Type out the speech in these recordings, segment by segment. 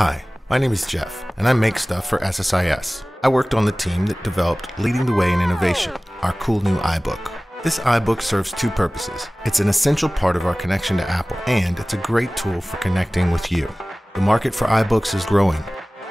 Hi, my name is Jeff, and I make stuff for SSIS. I worked on the team that developed Leading the Way in Innovation, our cool new iBook. This iBook serves two purposes. It's an essential part of our connection to Apple, and it's a great tool for connecting with you. The market for iBooks is growing.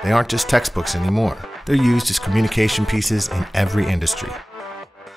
They aren't just textbooks anymore, they're used as communication pieces in every industry.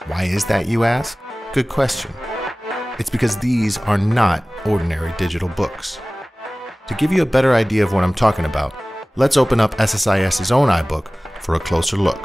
Why is that, you ask? Good question. It's because these are not ordinary digital books. To give you a better idea of what I'm talking about, let's open up SSIS's own iBook for a closer look.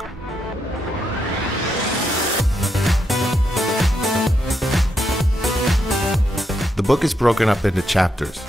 The book is broken up into chapters.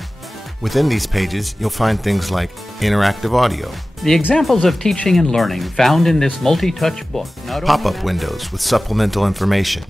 Within these pages, you'll find things like interactive audio, The examples of teaching and learning found in this multi-touch book Pop-up windows with supplemental information.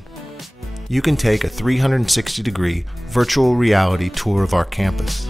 You can take a 360 degree virtual reality tour of our campus.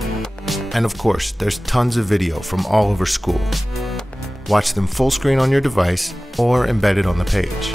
And of course, there's tons of video from all over school. Watch them full screen on your device or embedded on the page.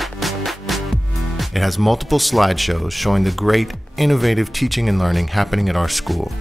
It has multiple slideshows showing the great, innovative teaching and learning happening at our school.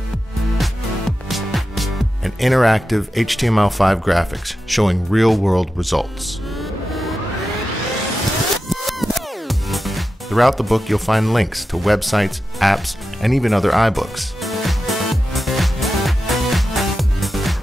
And interactive HTML5 graphics showing real world results. Throughout the book, you'll find links to websites, apps, and even other iBooks.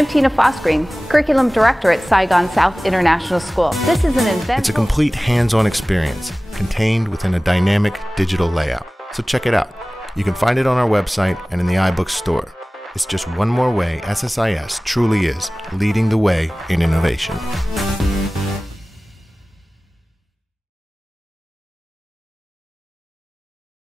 I'm Tina Fosgreen, Curriculum Director at Saigon South International School. This is an event. It's a complete hands on experience contained within a dynamic digital layout. So check it out. You can find it on our website and in the iBooks store. It's just one more way SSIS truly is leading the way in innovation.